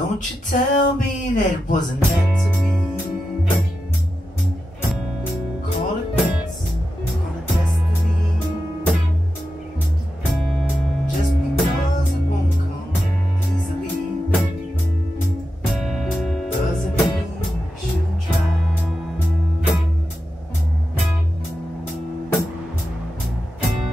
Don't you tell me that it wasn't meant to be.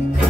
Thank you.